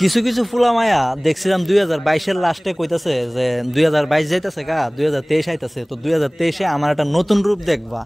কিছু কিছু ফুলা মায়া দেখছিলাম দুই হাজার বাইশের লাস্টে কইতাছে যে দুই হাজার বাইশ যাইতেছে গা, দুই হাজার তেইশ আইতাছে, তো দুই হাজার তেইশে আমার একটা নতুন রূপ দেখবা।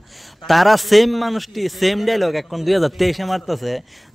তারা সেম মানুষটি সেম ডাইলগ এখন দুই হাজার তেইশে মারতেছে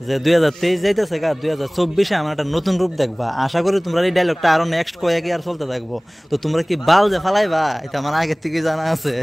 যে দুই হাজার তেইশ যাইতেছে গা, দুই হাজার চব্বিশে আমার একটা নতুন রূপ দেখবা। আশা করি তোমরা এই ডাইলগটা আরও নেক্সট কয়েক ইয়ার চলতে থাকব। তো তোমরা কি বাল যে ফালাইবা, এটা আমার আগের থেকে জানা আছে।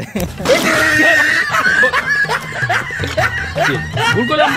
ভুল করলাম